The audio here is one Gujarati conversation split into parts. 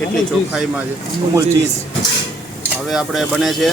કેટલી ચોખ્ખાઈમાં છે? અમૂલ ચીઝ. હવે આપણે બને છે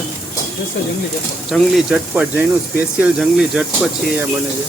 જંગલી ઝટપટ જેનું સ્પેશિયલ જંગલી ઝટપટ છે એ બને છે.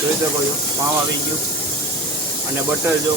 જોઈ શકો છો પાવ આવી ગયું. અને બટર જો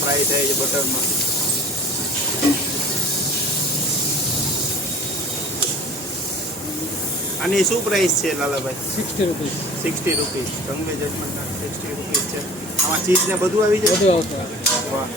ફ્રાય થાય છે બટરમાં. આની શું પ્રાઇસ છે Lalabhai? Sixty rupees. Sixty rupees. જંગલી ઝટપટના સિક્સટી રૂપીસ છે. આમાં ચીઝ ને બધું આવી જાય? બધું આવશે. વાહ.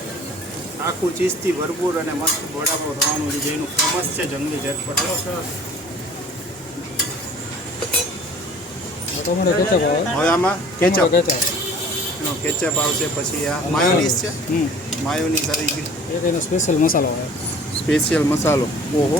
આખું ચીઝથી ભરપૂર અને મસ્ત વડાપાવ થવાનું છે. જેનું ફેમસ છે જંગલી ઝટપટ. હવે આમાં કેચઅપ એનો કેચઅપ આવશે પછી આ માયોનીઝ છે? હમ માયોનીઝ આવી એનો સ્પેશિયલ મસાલો આવે. સ્પેશિયલ મસાલો. ઓહો.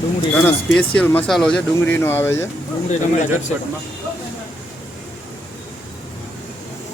ડુંગળી ઘણો સ્પેશિયલ મસાલો છે ડુંગળીનો આવે છે. ડુંગળી ઝટપટમાં.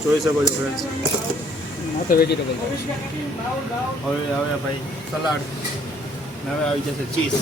જોઈ શકો છો ફ્રેન્ડ્સ માથે વેજીટેબલ હવે હવે ભાઈ સલાડ. હવે આવી જશે ચીઝ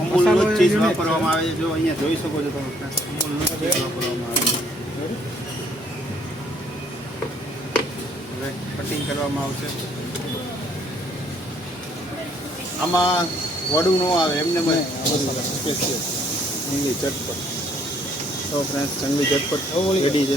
અમૂલનો ચીઝ વાપરવામાં આવે છે. જો અહીંયા જોઈ શકો છો તમે. અમૂલનો ચીઝ વાપરવામાં આવે છે. કટિંગ કરવામાં આવશે. આમાં વડું ન આવે એમને ચટપટ. તો ફ્રેન્ડ્સ જંગલી ઝટપટ રેડી છે.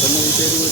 તમે વિચાર્યું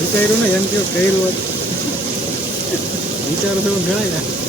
વિચાર્યું ને, એમ કેવું કર્યું વિચારો તો ગણાય ને.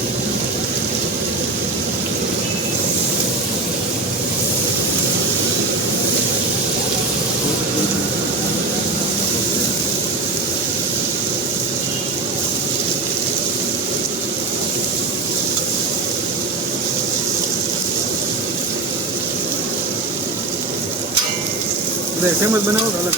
સેમ જ બનાવો કે અલગ?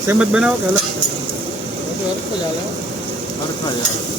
સેમ જ બનાવો કે અલગ? બધું હરખું જ હાલે હરખા જ આવે.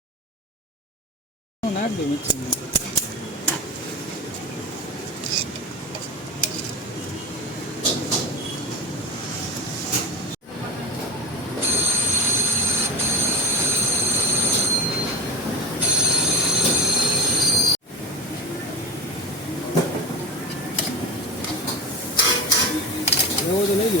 वो तो नहीं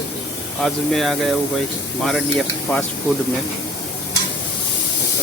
आज मैं आ गया हूँ भाई मारंडिया फास्ट फ़ूड में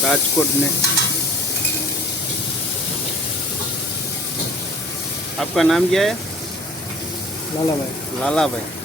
राजकोट में। आपका नाम क्या है? लाला भाई। लाला भाई।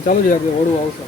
તમે ચાલુ જ રાખજો ઓળું આવશે.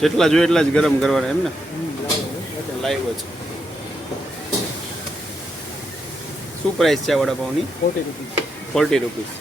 જેટલા જોઈએ એટલા જ ગરમ કરવાના એમ ને? લાઈવ જ શું પ્રાઇસ છે વડાપાઉંની ફોર્ટી રૂપીસ ફોર્ટી રૂપીસ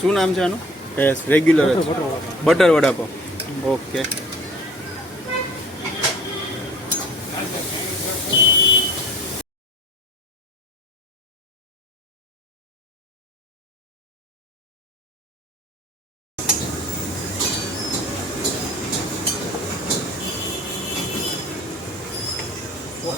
શું નામ છે આનું? Regular butter vada pav okay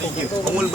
Amul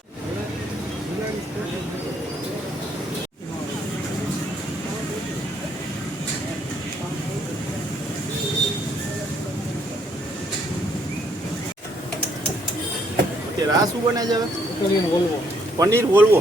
અત્યારે આ શું બને છે Italian Volvo paneer Volvo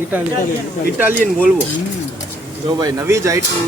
Italian Volvo જો ભાઈ નવી જ આઈટમ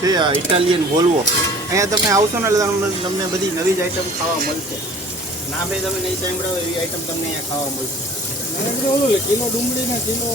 છે આ ઇટાલિયન વોલ્વો અહીંયા તમે આવશો ને એટલે તમને તમને બધી નવી જ આઈટમ ખાવા મળશે. નામે તમે નહીં સાંભળાવો એવી આઈટમ તમને અહીંયા ખાવા મળશે. મને ઓલું કિલો ડુંગળી ને કિલો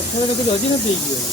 અથડે બધું હજી નથી ગયું.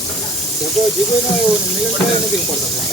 ના આવ્યો નથી ઉપાડતા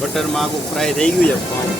બટરમાં આખું ફ્રાય થઈ ગયું છે પાઉં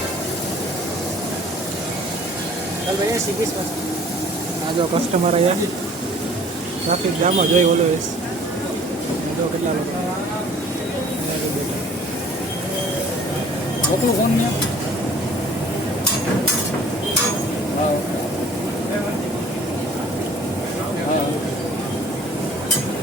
આ જો કસ્ટમર આવ્યા ટ્રાફિક જામ જોઈ ઓલો કેટલા લોકો મોકલું ફોન ને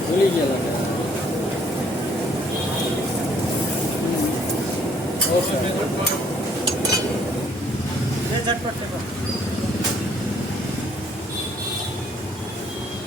ભૂલી ગયા લાગે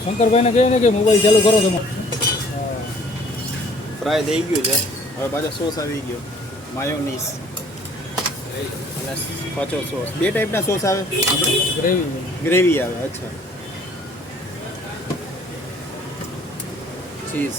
શંકરભાઈને કહે ને કે મોબાઈલ ચાલુ કરો તમે. ફ્રાય થઈ ગયું છે. હવે પાછો સોસ આવી ગયો. માયોનીસ અને પાછો સોસ. બે ટાઈપના સોસ આવે? ગ્રેવી ગ્રેવી આવે અચ્છા. ચીઝ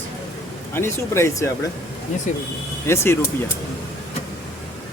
આની શું પ્રાઇસ છે આપણે? એંસી રૂપિયા. એંસી રૂપિયા.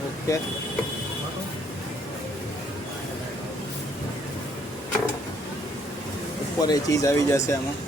ઓકે. ઉપર એ ચીઝ આવી જશે આમાં.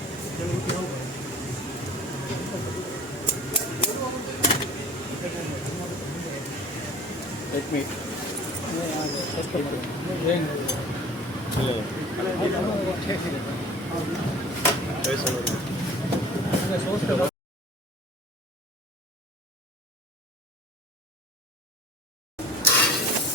એક મિનિટ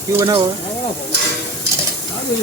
ક્યું બનાવો?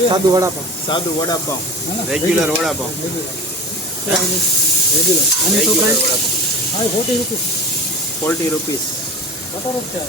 સાદું વડાપાઉં સાદું વડાપાઉં રેગ્યુલર વડાપાઉં રેગ્યુલર હા forty rupees forty rupees butter જ છે.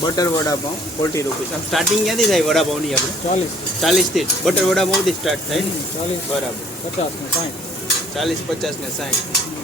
Butter vada pav forty rupees. આમ સ્ટાર્ટિંગ ક્યાંથી થાય વડાપાઉંની આપણે? ચાલીસ. ચાલીસથી. જ બટર વડાપાઉંથી સ્ટાર્ટ થાય ને? ચાલીસ. બરાબર. પચાસ ને સાઠ ચાલીસ પચાસ ને સાઠ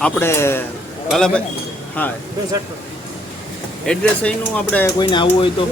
આપણે કાલાભાઈ હા. એડ્રેસ અહીંનું આપણે કોઈને આવવું હોય તો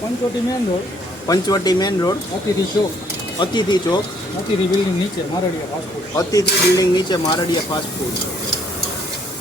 Panchvati main road. Panchvati main road. Atithi Chowk. Atithi ચોક. અતિથિ બિલ્ડિંગ નીચે મારડિયા ફાસ્ટફૂડ અતિથિ બિલ્ડિંગ નીચે મારડિયા ફાસ્ટ ફૂડ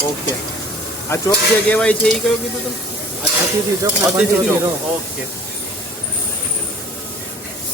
ઓકે આ ચોક જે કહેવાય છે એ કયું કીધું તમે? અતિથિ અતિથિ ચોક. રોડ. ઓકે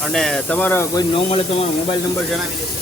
અને તમારો કોઈ ન મળે તમારો મોબાઈલ નંબર જણાવી દેશો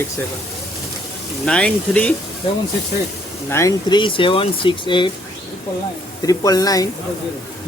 એક second nine three seven six eight nine three seven six eight triple nine triple nine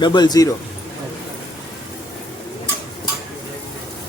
double zero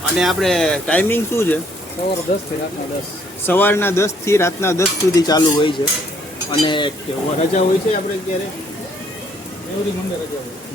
અને આપણે ટાઈમિંગ શું છે? સવારે દસથી રાતના દસ. સવારના દસથી રાતના દસ સુધી ચાલુ હોય છે. અને રજા હોય છે આપણે ક્યારે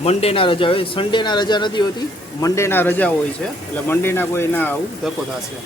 મંડેના રજા હોય. સન્ડેના રજા નથી હોતી. મંડેના રજા હોય છે. એટલે મંડેના કોઈ ના આવું ધક્કો થશે.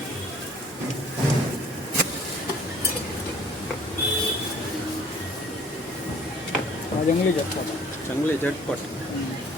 જંગલી જટપટ. જંગલી ઝટપટ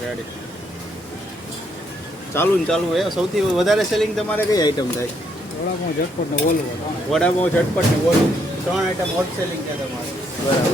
રેડી ચાલુ ને ચાલુ. એ સૌથી વધારે સેલિંગ તમારે કઈ આઈટમ થાય? વડાપાઉં ઝટપટ ને ત્રણે. વડાપાઉં ઝટપટ ને ઓલું ત્રણ આઈટમ હોટ સેલિંગ છે તમારે. બરાબર.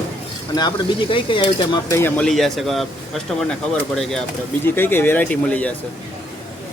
અને આપણે બીજી કઈ કઈ આઈટમ આપણે અહીંયા મળી જશે? કે કસ્ટમરને ખબર પડે કે આપણે બીજી કઈ કઈ વેરાયટી મળી જશે?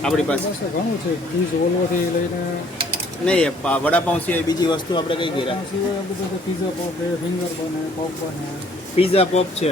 આપણી પાસે. ઘણું છે. ચીઝ ઓલવોથી લઈને નહીં વડાપાઉં સિવાય બીજી વસ્તુ આપણે કઈ સિવાય પીઝા પોપ છે ફિંગર બને પોપ પીઝા પોપ છે.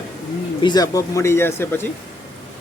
પીઝા પોપ મળી જશે પછી?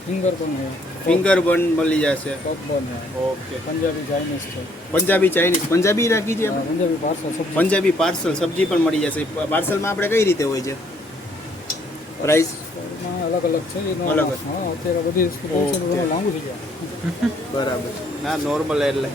ફિંગર બને ફિંગર બન મળી જશે. પોપ બને ઓકે પંજાબી ચાઇનીઝ છે. પંજાબી ચાઇનીઝ પંજાબી રાખી છે આપણે? પંજાબી પાર્સલ પંજાબી પાર્સલ સબ્જી પણ મળી જશે. પાર્સલમાં આપણે કઈ રીતે હોય છે? પ્રાઇસ અલગ અલગ છે. અલગ અત્યારે બધી લાંબુ થઈ ગયા. બરાબર. ના નોર્મલ એટલે.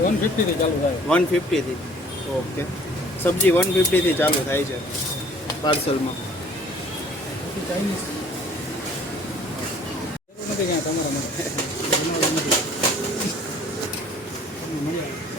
વન ફિફ્ટીથી ચાલુ થાય. વન ફિફ્ટીથી ઓકે. સબ્જી વન ફિફ્ટીથી ચાલુ થાય છે પાર્સલમાં.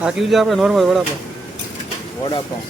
આ કીધું આપણે નોર્મલ વડાપાઉં વડાપાઉં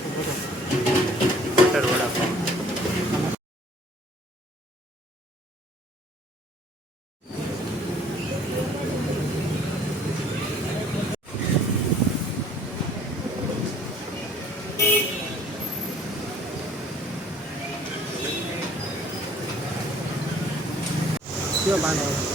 કયો બાંધો મારો વીડિયો